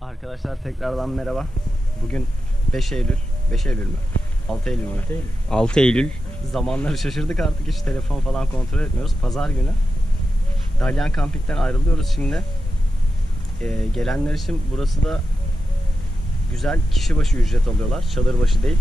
Arkadaşlar tekrardan merhaba. Bugün 5 Eylül. 5 Eylül mü? 6 Eylül mü? 6 Eylül. Zamanları şaşırdık artık hiç telefon falan kontrol etmiyoruz. Pazar günü. Dalyan Camping'den ayrılıyoruz şimdi. Ee, gelenler için burası da güzel kişi başı ücret alıyorlar. Çadır başı değil.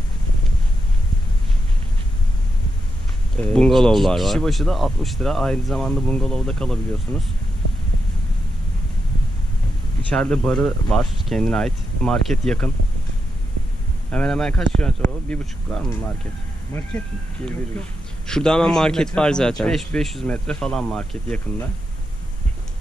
Ee, Bungalovlar kişi- var. Kişi başı da 60 lira. Aynı zamanda bungalovda kalabiliyorsunuz. İçeride barı var kendine ait. Market yakın. Hemen hemen kaç kilometre o? Bir buçuk var mı market? Market mi? Bir, bir, bir. Şurada hemen 500 market var zaten. 5 500 metre falan market yakında.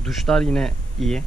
Duşlar yine iyi.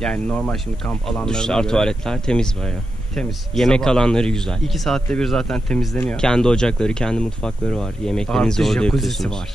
Yani normal şimdi kamp alanlarına Duşlar, göre tuvaletler temiz baya. temiz. Yemek Sabah alanları güzel. 2 saatte bir zaten temizleniyor. Kendi ocakları, kendi mutfakları var. Yemeklerinizi Artı orada yapıyorsunuz. var.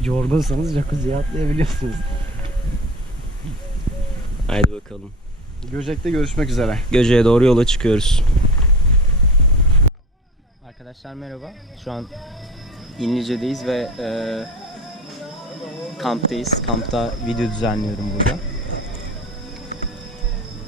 Yorgunsanız jacuzziye atlayabiliyorsunuz. Haydi bakalım. Göcek'te görüşmek üzere. Göce'ye doğru yola çıkıyoruz. Arkadaşlar merhaba. Şu an İnlice'deyiz ve e, kamptayız. Kampta video düzenliyorum burada.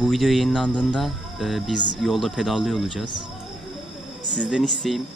Bu video yayınlandığında e, biz yolda pedallıyor olacağız. Sizden isteğim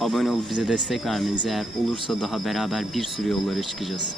abone olup bize destek vermeniz. Eğer olursa daha beraber bir sürü yollara çıkacağız.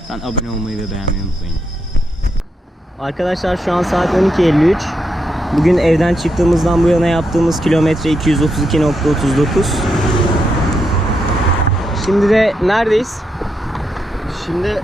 Lütfen abone olmayı ve beğenmeyi unutmayın. Arkadaşlar şu an saat 12.53. Bugün evden çıktığımızdan bu yana yaptığımız kilometre 232.39. Şimdi de neredeyiz? Şimdi eee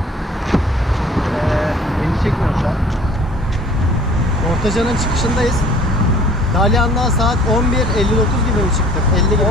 beni çekmiyor şu an. Ortaca'nın çıkışındayız. Dalyan'dan saat 11.59 gibi mi çıktık? 50 gibi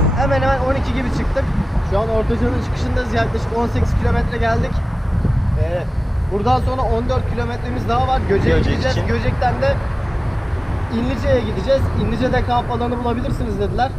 mi? Hemen hemen 12 gibi çıktık. Şu an Ortaca'nın çıkışındayız. Yaklaşık 18 kilometre geldik. Ee, buradan sonra 14 kilometremiz daha var. Göcek'e Göcek gideceğiz. için. Göcek'ten de İnlice'ye gideceğiz. İnlice'de kamp alanı bulabilirsiniz dediler.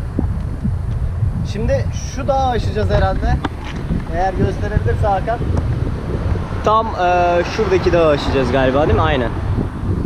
Şimdi şu dağı aşacağız herhalde. Eğer gösterebilirse Hakan. Tam e, şuradaki dağı aşacağız galiba değil mi? Aynen.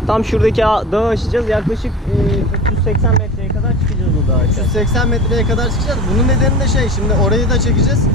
Tam şuradaki dağı aşacağız. Yaklaşık e, 380 metreye kadar çıkacağız bu dağa. 380 metreye kadar çıkacağız. Bunun nedeni de şey şimdi orayı da çekeceğiz.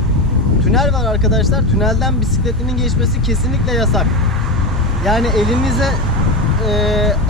Tünel var arkadaşlar. Tünelden bisikletlinin geçmesi kesinlikle yasak. Yani elinize e,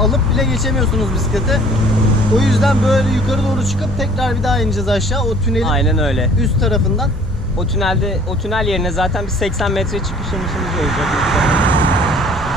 alıp bile geçemiyorsunuz bisikleti. O yüzden böyle yukarı doğru çıkıp tekrar bir daha ineceğiz aşağı. O tünelin Aynen öyle. üst tarafından. O tünelde o tünel yerine zaten bir 80 metre çıkış inişimiz olacak.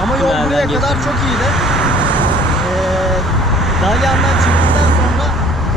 Ama yol Tünelden buraya kadar geçelim. çok iyiydi. Ee, Dalyan'dan çıktıktan sonra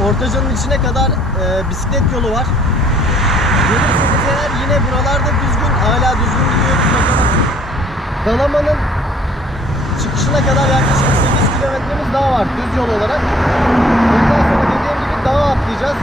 Ortaca'nın içine kadar e, bisiklet yolu var. Gelirseniz eğer yine buralarda düzgün, hala düzgün gidiyoruz bakalım. Dalaman'ın çıkışına kadar yaklaşık 8 kilometremiz daha var düz yol olarak. Ondan sonra dediğim gibi dağa atlayacağız.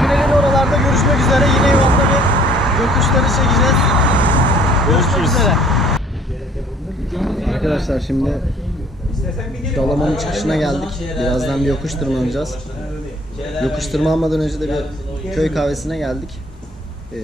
Tünelin oralarda görüşmek üzere. Yine yolda bir yokuşları çekeceğiz. Görüşmek üzere. Arkadaşlar şimdi Dalaman'ın çıkışına geldik. Birazdan bir yokuş tırmanacağız. Yokuş tırmanmadan önce de bir köy kahvesine geldik. Ee,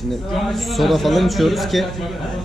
şimdi soda falan içiyoruz ki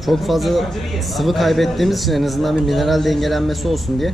çok fazla sıvı kaybettiğimiz için en azından bir mineral dengelenmesi olsun diye.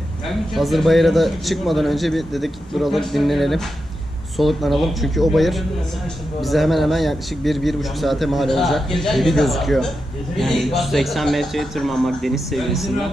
Hazır bayıra da çıkmadan önce bir dedik duralım dinlenelim. Soluklanalım çünkü o bayır bize hemen hemen yaklaşık 1-1,5 saate mal olacak gibi gözüküyor. Yani 180 metreye tırmanmak deniz seviyesinden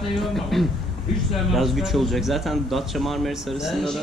biraz güç olacak. Zaten Datça Marmaris arasında da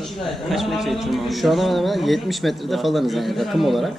kaç metreye tırmandık? Şu an hemen hemen 70 metrede falanız yani rakım olarak.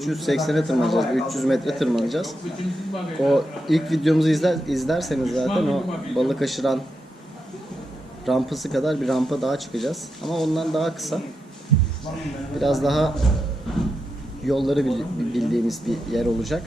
380'e tırmanacağız, 300 metre tırmanacağız. O ilk videomuzu izler, izlerseniz zaten o balık aşıran rampası kadar bir rampa daha çıkacağız. Ama ondan daha kısa. Biraz daha yolları bil- bildiğimiz bir yer olacak.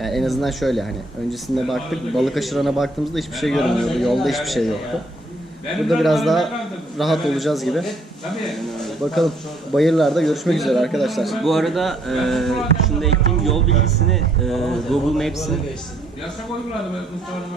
Yani en azından şöyle hani öncesinde baktık balık aşırana baktığımızda hiçbir şey görünmüyordu. Yolda hiçbir şey yoktu. Burada biraz daha rahat olacağız gibi. Bakalım bayırlarda görüşmek üzere arkadaşlar. Bu arada e, şunu da ekleyeyim yol bilgisini e, Google Maps'in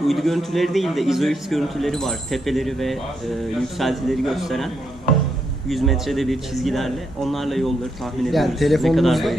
uydu görüntüleri değil de izoips görüntüleri var. Tepeleri ve e, yükseltileri gösteren 100 metrede bir çizgilerle onlarla yolları tahmin ediyoruz. Yani telefonunuzda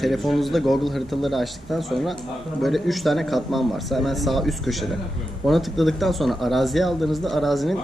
telefonunuzda Google haritaları açtıktan sonra böyle 3 tane katman varsa hemen sağ üst köşede. Ona tıkladıktan sonra araziye aldığınızda arazinin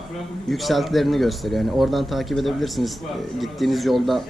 yükseltilerini gösteriyor. Yani oradan takip edebilirsiniz. Ee, Gittiğiniz yolda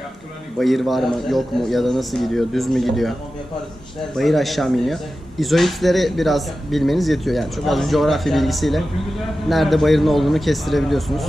bayır var mı, yok mu ya da nasıl gidiyor, düz mü gidiyor. Bayır aşağı mı iniyor? İzoidleri biraz bilmeniz yetiyor yani çok az bir coğrafya bilgisiyle nerede bayırın olduğunu kestirebiliyorsunuz.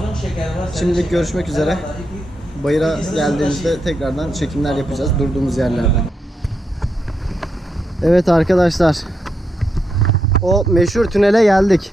Şimdilik görüşmek üzere. Bayıra geldiğimizde tekrardan çekimler yapacağız durduğumuz yerlerde. Evet arkadaşlar. O meşhur tünele geldik.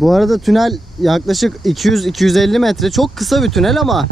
Bu arada tünel yaklaşık 200-250 metre. Çok kısa bir tünel ama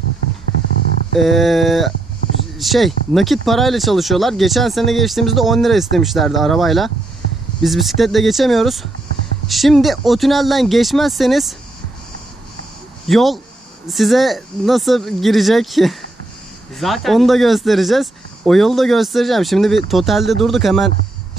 eee, şey nakit parayla çalışıyorlar. Geçen sene geçtiğimizde 10 lira istemişlerdi arabayla. Biz bisikletle geçemiyoruz. Şimdi o tünelden geçmezseniz yol size nasıl girecek Zaten onu da göstereceğiz. O yolu da göstereceğim. Şimdi bir totalde durduk hemen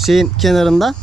şeyin kenarında.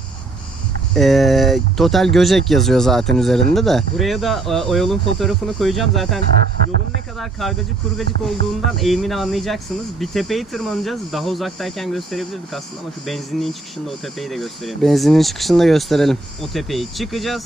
Ee, total Göcek yazıyor zaten üzerinde de. buraya da e, o yolun fotoğrafını koyacağım. Zaten yolun ne kadar kargacık kurgacık olduğundan eğimini anlayacaksınız. Bir tepeyi tırmanacağız. Daha uzaktayken gösterebilirdik aslında ama şu benzinliğin çıkışında o tepeyi de gösterelim. Benzinin çıkışını da gösterelim. o tepeyi çıkacağız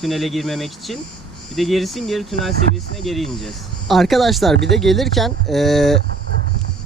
tünele girmemek için. Bir de gerisin geri tünel seviyesine geri ineceğiz. Arkadaşlar bir de gelirken ee,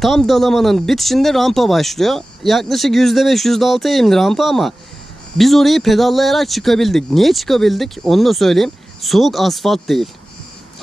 tam dalamanın bitişinde rampa başlıyor. Yaklaşık %5 %6 eğimli rampa ama biz orayı pedallayarak çıkabildik. Niye çıkabildik? Onu da söyleyeyim. Soğuk asfalt değil.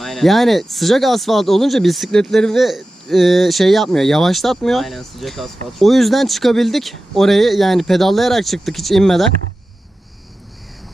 Aynen. Yani sıcak asfalt olunca bisikletleri ve e, şey yapmıyor, yavaşlatmıyor. Aynen sıcak asfalt. O yüzden çıkabildik orayı yani pedallayarak çıktık hiç inmeden.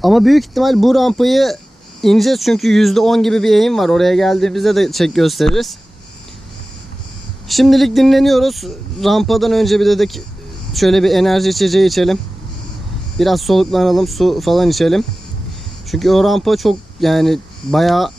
Ama büyük ihtimal bu rampayı ineceğiz çünkü %10 gibi bir eğim var. Oraya geldiğimizde de çek gösteririz. Şimdilik dinleniyoruz. Rampadan önce bir dedik şöyle bir enerji içeceği içelim. Biraz soluklanalım, su falan içelim. Çünkü o rampa çok yani bayağı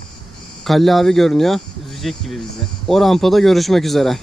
kallavi görünüyor. Üzecek gibi bizi. O rampada görüşmek üzere.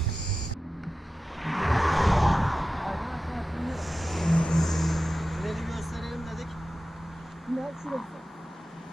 Tüneli gösterelim dedik. Tünel şurası.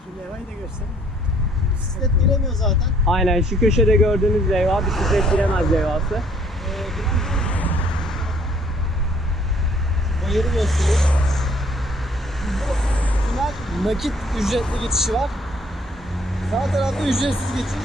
Şu levayı da gösterelim. Bisiklet giremiyor zaten. Aynen şu köşede gördüğünüz levha bisiklet giremez levhası. Bayırı gösteriyor. Tünel nakit ücretli geçişi var. Sağ tarafta ücretsiz geçiş.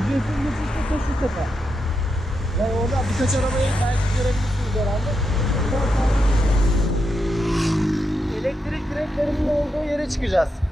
Ücretsiz geçiş de ta şu tepe. Yani orada birkaç arabayı belki görebilirsiniz herhalde. Elektrik direklerinin olduğu yere çıkacağız.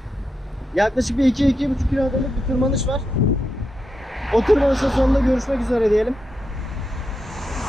Yaklaşık bir 2-2,5 kilometrelik bir tırmanış var. O tırmanışın sonunda görüşmek üzere diyelim.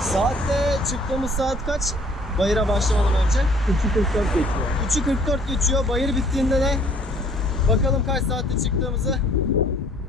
Saatte çıktığımız saat kaç? Bayıra başlamadan önce. 3.44 geçiyor. 3.44 geçiyor. Bayır bittiğinde de bakalım kaç saatte çıktığımızı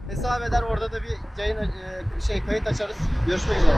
hesap eder. Orada da bir yayın e, şey kayıt açarız. Görüşmek üzere.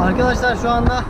Arkadaşlar şu anda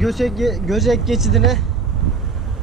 Göcek, Göcek geçidine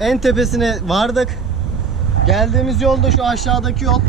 en tepesine vardık. Geldiğimiz yol da şu aşağıdaki yol.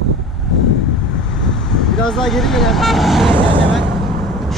Biraz daha geri gel.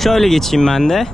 Şöyle geçeyim ben de.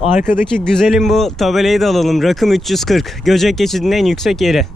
Arkadaki güzelim bu tabelayı da alalım. Rakım 340. Göcek geçidinin en yüksek yeri.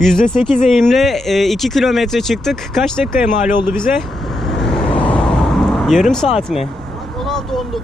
%8 eğimle 2 kilometre çıktık. Kaç dakikaya mal oldu bize? Yarım saat mi? Saat 16.19.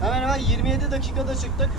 Hemen hemen 27 dakikada çıktık.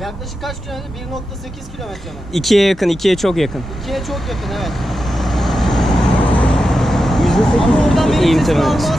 Yaklaşık kaç kilometre? 1.8 kilometre mi? 2'ye yakın, 2'ye çok yakın. 2'ye çok yakın evet. %8 Ama oradan benim sesimi almaz.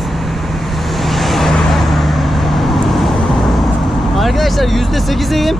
Arkadaşlar %8 eğim.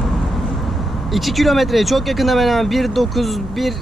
2 kilometreye çok yakın hemen hemen 1.9 1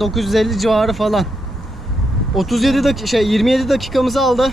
950 civarı falan. 37 dakika şey 27 dakikamızı aldı.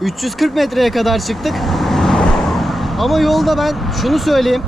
340 metreye kadar çıktık. Ama yolda ben şunu söyleyeyim.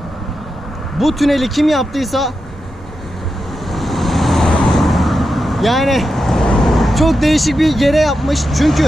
Bu tüneli kim yaptıysa yani çok değişik bir yere yapmış. Çünkü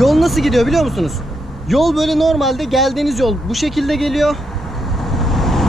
yol nasıl gidiyor biliyor musunuz? Yol böyle normalde geldiğiniz yol bu şekilde geliyor.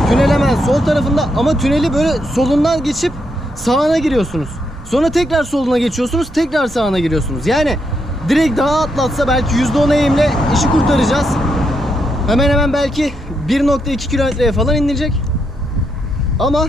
Tünel hemen sol tarafında ama tüneli böyle solundan geçip sağına giriyorsunuz. Sonra tekrar soluna geçiyorsunuz, tekrar sağına giriyorsunuz. Yani direkt daha atlatsa belki %10 eğimle işi kurtaracağız. Hemen hemen belki 1.2 kilometreye falan indirecek. Ama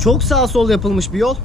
çok sağ sol yapılmış bir yol.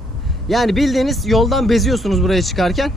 Yani bildiğiniz yoldan beziyorsunuz buraya çıkarken.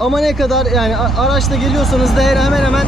Ama ne kadar yani araçla geliyorsanız da hemen hemen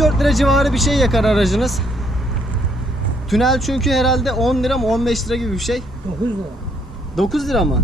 3-4 lira civarı bir şey yakar aracınız. Tünel çünkü herhalde 10 lira mı 15 lira gibi bir şey. 9 lira. 9 lira mı?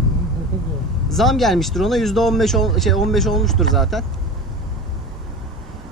Zam gelmiştir ona %15 ol- şey 15 olmuştur zaten.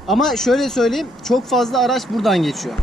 Ama şöyle söyleyeyim çok fazla araç buradan geçiyor.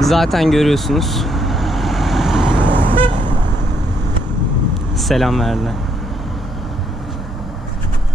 Zaten görüyorsunuz. Selam verdiler.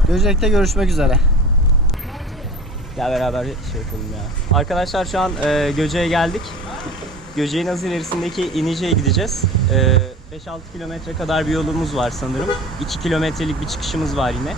Göcek'te görüşmek üzere. Gel beraber şey yapalım ya. Arkadaşlar şu an e, Göce'ye geldik. Göce'nin az ilerisindeki İnici'ye gideceğiz. E, 5-6 kilometre kadar bir yolumuz var sanırım. 2 kilometrelik bir çıkışımız var yine.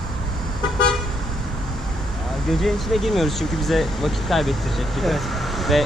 Aa, Göce'nin içine girmiyoruz çünkü bize vakit kaybettirecek gibi. Evet. Ve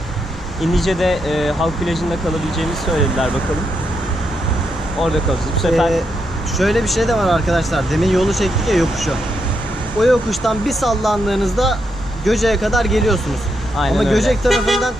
İnlice'de e, halk plajında kalabileceğimizi söylediler bakalım. Orada kalacağız. Bu sefer Ee, şöyle bir şey de var arkadaşlar. Demin yolu çektik ya yokuşu. O yokuştan bir sallandığınızda Göcek'e kadar geliyorsunuz. Aynen Ama öyle. Göcek tarafından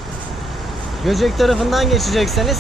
Göcek tarafından geçecekseniz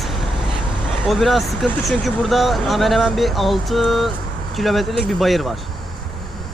o biraz sıkıntı çünkü burada hemen hemen bir 6 kilometrelik bir bayır var.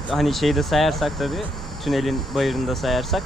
hani şeyi de sayarsak tabi tünelin bayırını da sayarsak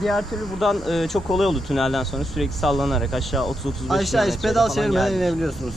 diğer türlü buradan e, çok kolay oldu tünelden sonra sürekli sallanarak aşağı 30-35 Aşağı hiç pedal çevirmeden inebiliyorsunuz.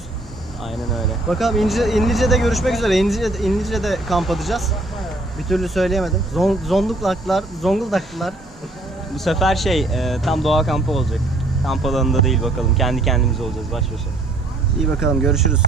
Aynen öyle. Bakalım İnce, İnlice'de görüşmek üzere. İnlice'de, İnlice'de kamp atacağız. Bir türlü söyleyemedim. Zon, Zonguldaklılar, Zonguldaklılar. Bu sefer şey e, tam doğa kampı olacak. Kamp alanında değil bakalım. Kendi kendimize olacağız baş başa. İyi bakalım görüşürüz.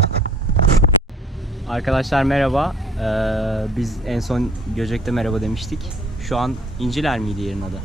Arkadaşlar merhaba. Ee, biz en son Göcek'te merhaba demiştik. Şu an İnciler miydi yerin adı?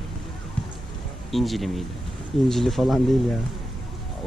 İncili miydi? İncili falan değil ya.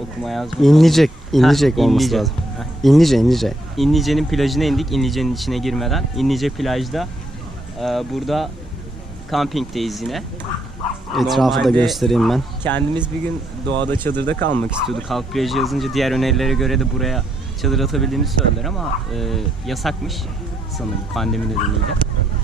Okuma yazma. İnlicek, İnlicek Heh, olması İnlice. lazım. Heh. İnlice, İnlice. İnlice'nin plajına indik. İnlice'nin içine girmeden. İnlice plajda e, burada kampingdeyiz yine. Etrafı da Normalde- göstereyim ben. Kendimiz bir gün doğada çadırda kalmak istiyorduk. Halk plajı yazınca diğer önerilere göre de buraya çadır atabildiğimizi söylediler ama e, yasakmış sanırım pandemi nedeniyle.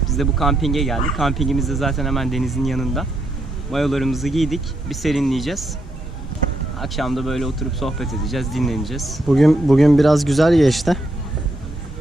Biz de bu kampinge geldik. Kampingimiz de zaten hemen denizin yanında. Mayolarımızı giydik. Bir serinleyeceğiz. Akşam da böyle oturup sohbet edeceğiz, dinleneceğiz. Bugün bugün biraz güzel geçti.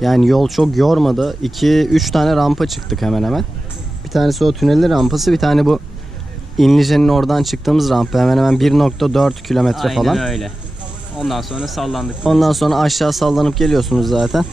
Yani yol çok yormadı. 2 3 tane rampa çıktık hemen hemen. Bir tanesi o tünelli rampası, bir tane bu İnlice'nin oradan çıktığımız rampa hemen hemen 1.4 kilometre Aynen falan. öyle. Ondan sonra sallandık. Ondan sonra aşağı sallanıp geliyorsunuz zaten.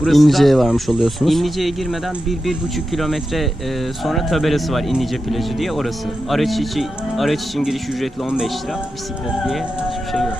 Burası İnlice'ye varmış oluyorsunuz. İnlice'ye girmeden 1-1,5 kilometre e, sonra tabelası var İnlice plajı diye orası. Araç içi araç için giriş ücretli 15 lira. Bisikletliye hiçbir şey yok.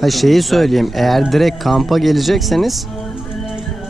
Ha şeyi söyleyeyim. Eğer direkt kampa gelecekseniz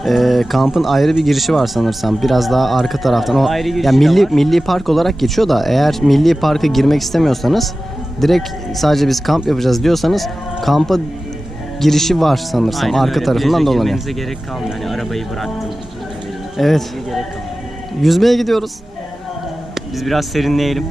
e, kampın ayrı bir girişi var sanırsam. Biraz daha arka taraftan. O Ayrı girişi ya de milli milli park olarak geçiyor da eğer milli parka girmek istemiyorsanız direkt sadece biz kamp yapacağız diyorsanız kampa girişi var sanırsam. Aynen arka öyle. tarafından Plaja dolanıyor. girmenize gerek kalmıyor. Hani arabayı bıraktım. Evet. Gerek kalmıyor. Yüzmeye gidiyoruz. Biz biraz serinleyelim.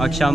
Akşam